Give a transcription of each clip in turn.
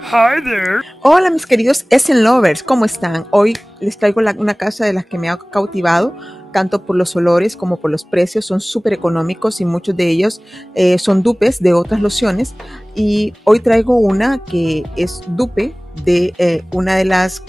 Hi there. Hola mis queridos Essen Lovers, ¿cómo están? Hoy les traigo la- una casa de las que me ha cautivado, tanto por los olores como por los precios, son súper económicos y muchos de ellos eh, son dupes de otras lociones. Y hoy traigo una que es dupe de eh, una de las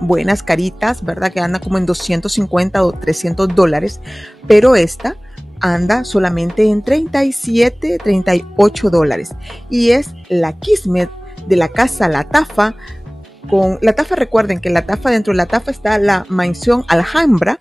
buenas caritas, ¿verdad? Que anda como en 250 o 300 dólares, pero esta anda solamente en 37, 38 dólares. Y es la Kismet de la casa La Tafa. Con la tafa, recuerden que la tafa, dentro de la tafa está la mansión Alhambra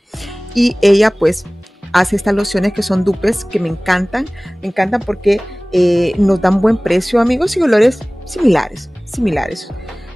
y ella pues hace estas lociones que son dupes que me encantan, me encantan porque eh, nos dan buen precio amigos y olores similares, similares.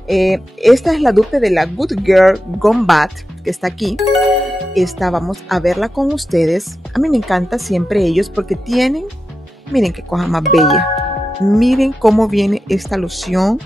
Eh, esta es la dupe de la Good Girl Gone Bad que está aquí. Esta vamos a verla con ustedes. A mí me encanta siempre ellos porque tienen, miren qué cosa más bella. Miren cómo viene esta loción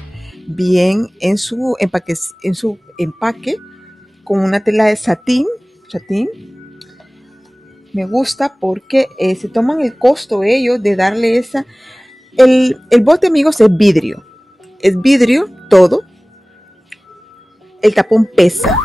bien en su empaque, en su empaque con una tela de satín, satín. Me gusta porque eh, se toman el costo ellos de darle esa. El, el bote, amigos, es vidrio. Es vidrio todo. El tapón pesa.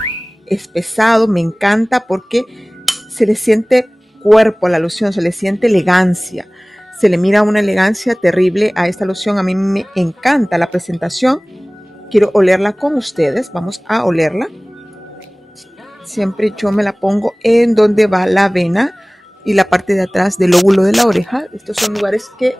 Es pesado, me encanta porque se le siente cuerpo a la loción, se le siente elegancia se le mira una elegancia terrible a esta loción. A mí me encanta la presentación. Quiero olerla con ustedes. Vamos a olerla. Siempre yo me la pongo en donde va la vena y la parte de atrás del óvulo de la oreja. Estos son lugares que...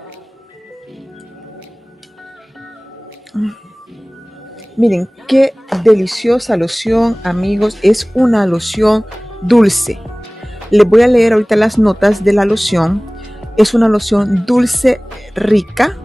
Miren, qué deliciosa loción, amigos. Es una loción dulce. Les voy a leer ahorita las notas de la loción es una loción dulce, rica.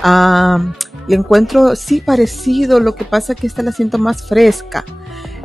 Ah, le encuentro, sí, parecido. Lo que pasa que esta la siento más fresca.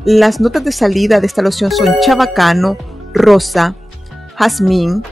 Las notas de salida de esta loción son chabacano, rosa, jazmín.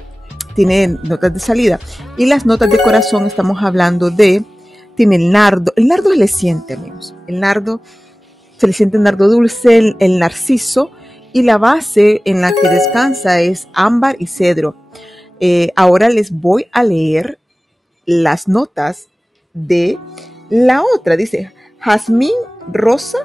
Tiene notas de salida. Y las notas de corazón, estamos hablando de. Tiene el nardo. El nardo se le siente, amigos. El nardo, se le siente el nardo dulce, el, el narciso. Y la base en la que descansa es ámbar y cedro. Eh, ahora les voy a leer las notas de la otra. Dice jazmín rosa,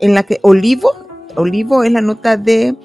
en la que olivo, olivo es la nota de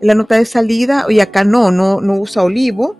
la nota de salida, y acá no, no, no usa olivo.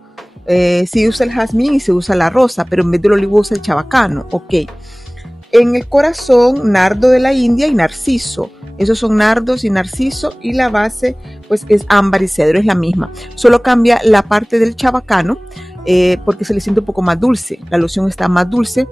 Eh, sí usa el jazmín y se usa la rosa, pero en vez del olivo usa el chabacano. Ok. En el corazón, nardo de la India y narciso. Esos son nardos y narciso y la base pues es ámbar y cedro, es la misma. Solo cambia la parte del chabacano eh, porque se le siente un poco más dulce. La loción está más dulce.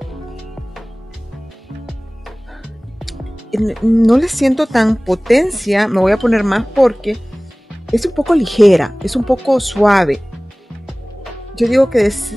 No le siento tan potencia, me voy a poner más porque es un poco ligera, es un poco suave. Yo digo que es,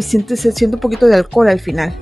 siente, se siente un poquito de alcohol al final.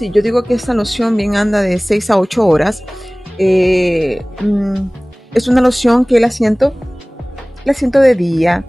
Sí, yo digo que esta loción bien anda de 6 a 8 horas. Eh, mm, es una loción que la siento, la siento de día.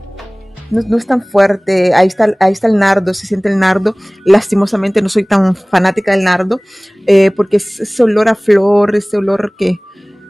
No, es tan fuerte. Ahí está, ahí está el nardo, se siente el nardo. Lastimosamente no soy tan fanática del nardo, eh, porque es ese olor a flor, ese olor que,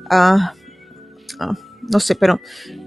ah, ah, no sé, pero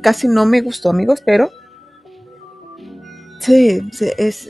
casi no me gustó, amigos, pero sí,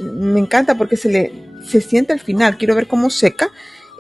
me encanta porque se le, se siente al final. Quiero ver cómo seca.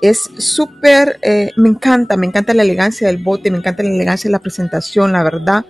Es súper, eh, me encanta, me encanta la elegancia del bote, me encanta la elegancia de la presentación, la verdad.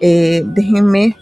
Eh, déjenme.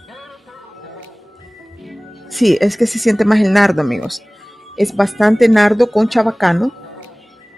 Sí, es que se siente más el nardo, amigos. Es bastante nardo con chabacano.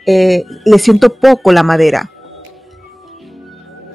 Eh, le siento poco la madera.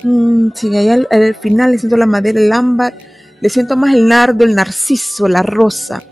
Mm, sí, ahí al, al, final le siento la madera, el ámbar. Le siento más el nardo, el narciso, la rosa.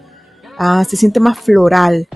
Ah, se siente más floral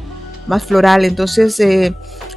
más floral. Entonces, eh,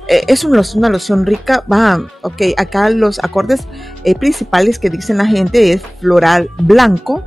eh, es una, loción rica. Va, ok, acá los acordes eh, principales que dicen la gente es floral blanco,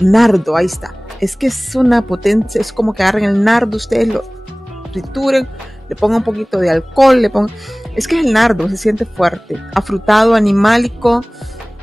nardo, ahí está. Es que es una potencia, es como que agarren el nardo, ustedes lo trituren, le pongan un poquito de alcohol, le pongan. Es que es el nardo, se siente fuerte, afrutado, animálico.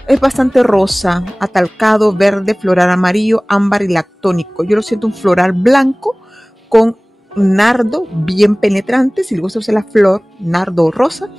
Es bastante rosa, atalcado, verde, floral amarillo, ámbar y lactónico. Yo lo siento un floral blanco con nardo bien penetrante, si le gusta usar la flor, nardo rosa.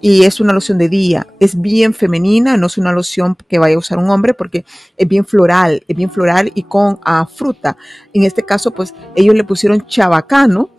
y es una loción de día. Es bien femenina, no es una loción que vaya a usar un hombre porque es bien floral, es bien floral y con ah, fruta. En este caso, pues ellos le pusieron chabacano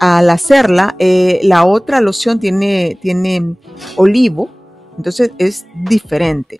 al hacerla. Eh, la otra loción tiene, tiene olivo, entonces es diferente.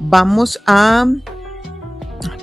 Vamos a...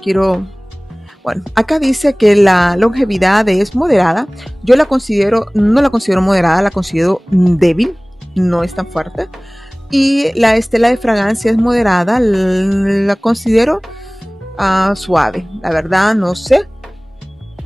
Quiero bueno, acá dice que la longevidad es moderada. Yo la considero, no la considero moderada, la considero débil, no es tan fuerte. Y la estela de fragancia es moderada, la considero uh, suave. La verdad, no sé.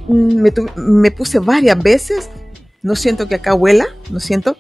Me, me, puse varias veces. No siento que acá huela, no siento.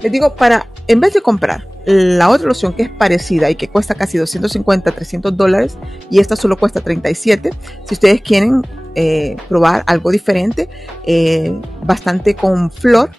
Les digo, para, en vez de comprar la otra loción que es parecida y que cuesta casi 250, 300 dólares y esta solo cuesta 37, si ustedes quieren eh, probar algo diferente, eh, bastante con flor,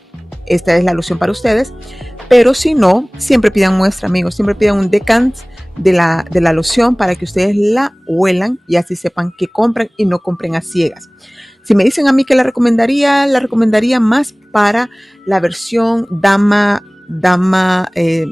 esta es la loción para ustedes. Pero si no, siempre pidan muestra, amigos. Siempre pidan un decant de la, de la loción para que ustedes la huelan y así sepan que compran y no compren a ciegas. Si me dicen a mí que la recomendaría, la recomendaría más para la versión dama, dama, eh,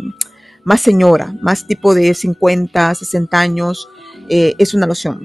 más señora, más tipo de 50, 60 años, eh, es una loción.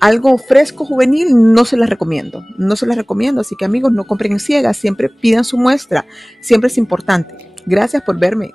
Algo fresco, juvenil, no se las recomiendo. No se las recomiendo. Así que amigos, no compren en ciegas, siempre pidan su muestra. Siempre es importante. Gracias por verme.